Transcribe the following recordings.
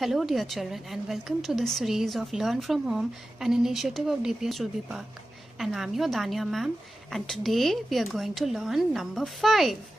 Hello, dear children, and welcome to the series of Learn from Home, an initiative of DPS Ruby Park. And I'm your Danya ma'am, and today we are going to learn number 5.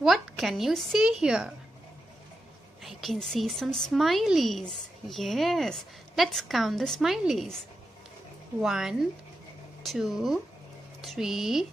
What can you see here? I can see some smileys. Yes, let's count the smileys. One, two, three,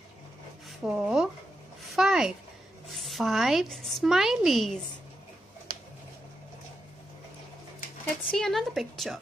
four, five. Five smileys. Let's see another picture.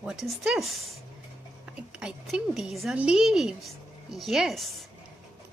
What is this? I, I think these are leaves. Yes.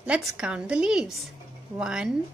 Let's count the leaves. One,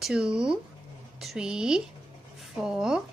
two, three, four,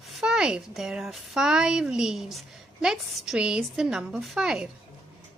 five. There are five leaves. Let's trace the number five.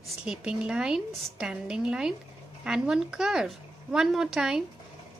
Sleeping line, standing line, and one curve. One more time.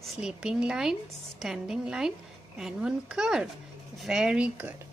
Sleeping line, standing line, and one curve. Very good.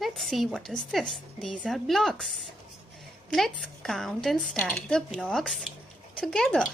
Let's see what is this. These are blocks. Let's count and stack the blocks together.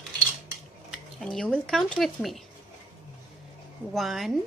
And you will count with me. One,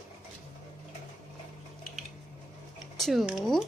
two,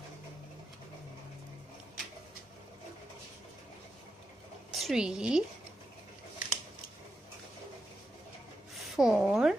three, four,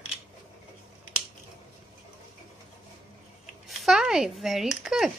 five. Very good.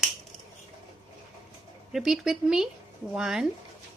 Repeat with me. One,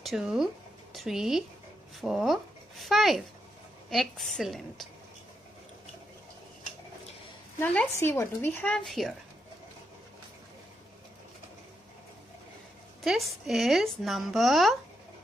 two, three, four, five. Excellent. Now let's see what do we have here. This is number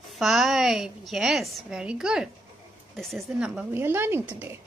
5. Yes, very good. This is the number we are learning today.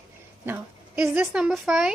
Now, is this number 5?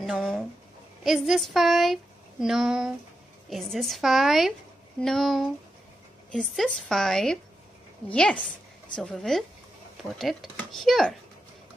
No. Is this 5? No. Is this 5? No. Is this 5? Yes. So we will put it here.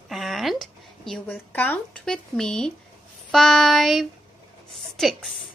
And you will count with me 5 sticks.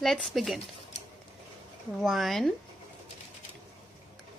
Let's begin. 1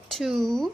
2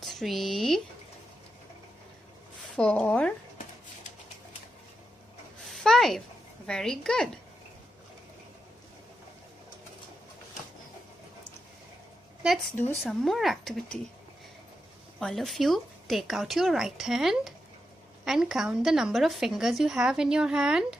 3 four, five. Very good. Let's do some more activity. All of you take out your right hand and count the number of fingers you have in your hand.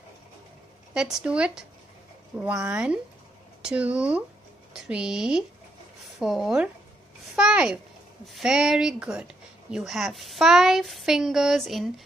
Let's do it. One, two, three, four, five. Very good. You have five fingers in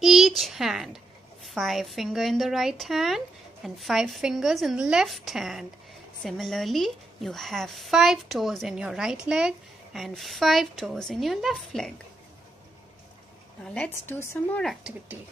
each hand. Five finger in the right hand and five fingers in the left hand. Similarly, you have five toes in your right leg and five toes in your left leg. Now let's do some more activity.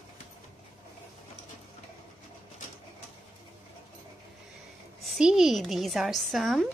See, these are some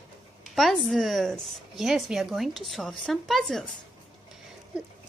puzzles. Yes, we are going to solve some puzzles.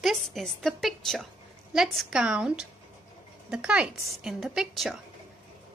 This is the picture. Let's count the kites in the picture.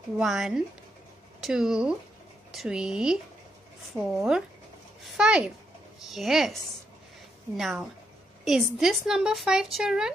One, two, three, four, five. Yes. Now, is this number five, children?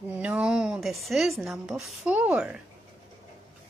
No, this is number four.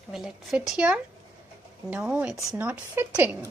Will it fit here? No, it's not fitting.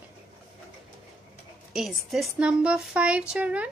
Is this number five, children?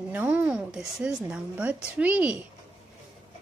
No, this is number 3.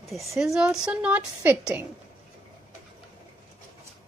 This is also not fitting.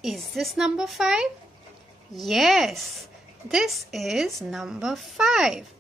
Is this number 5? Yes, this is number 5.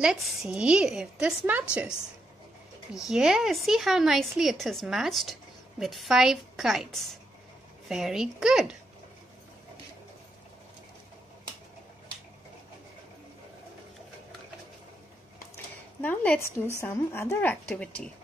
Let's see if this matches. Yes, see how nicely it is matched with 5 kites. Very good. Now let's do some other activity.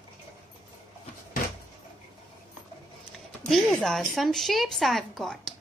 These are some shapes I've got.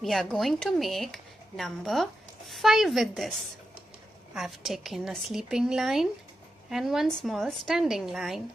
We are going to make number 5 with this. I've taken a sleeping line and one small standing line.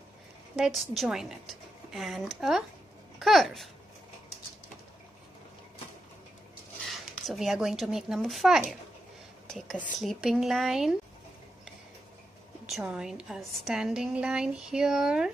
Let's join it and a curve. So we are going to make number 5. Take a sleeping line join a standing line here.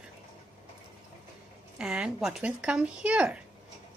And what will come here?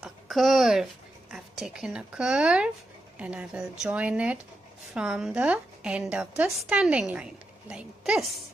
A curve. I've taken a curve and I will join it from the end of the standing line like this.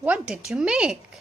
What did you make?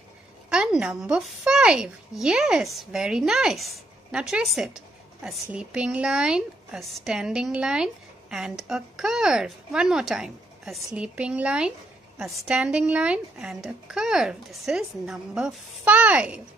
A number 5 yes very nice. Now trace it. A sleeping line a standing line and a curve. One more time. A sleeping line a standing line and a curve. This is number 5.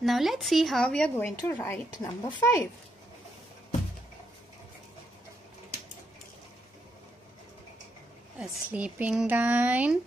Now let's see how we are going to write number 5. A sleeping line,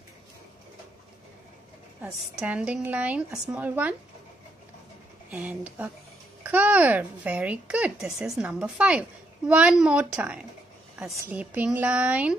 a standing line, a small one, and a curve. Very good. This is number 5. One more time a sleeping line,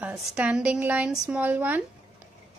a standing line small one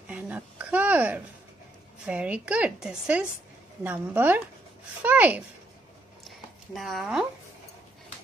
and a curve. Very good. This is number 5. Now,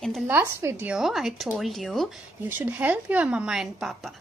in the last video, I told you you should help your mama and papa.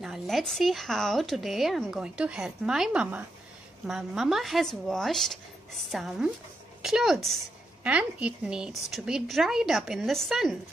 Now, let's see how today I'm going to help my mama. My mama has washed some clothes and it needs to be dried up in the sun.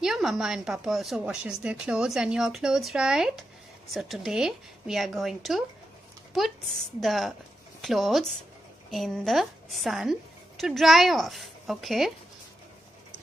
Your mama and papa also washes their clothes and your clothes, right? So today we are going to put the clothes in the sun to dry off. Okay.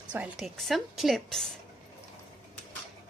So I'll take some clips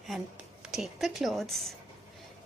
and take the clothes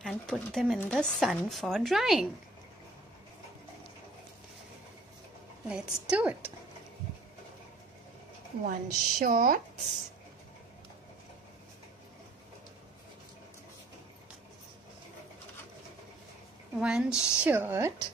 and put them in the sun for drying. Let's do it. One shorts one shirt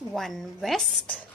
one vest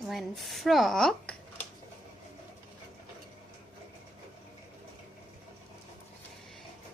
one frock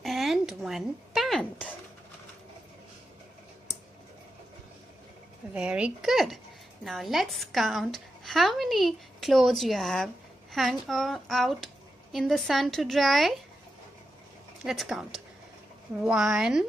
and one pant very good. Now let's count how many clothes you have hang out in the sun to dry? Let's count. One,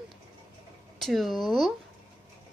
two,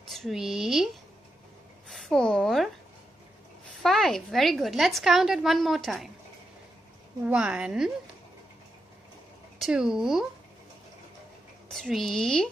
three, four, five. Very good. Let's count it one more time. One, two, three,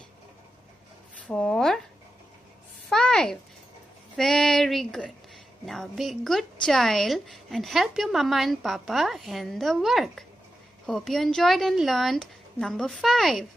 four, five. Very good. Now be good child and help your mama and papa in the work. Hope you enjoyed and learned number 5.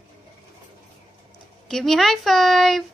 Give me high five.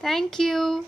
Thank you.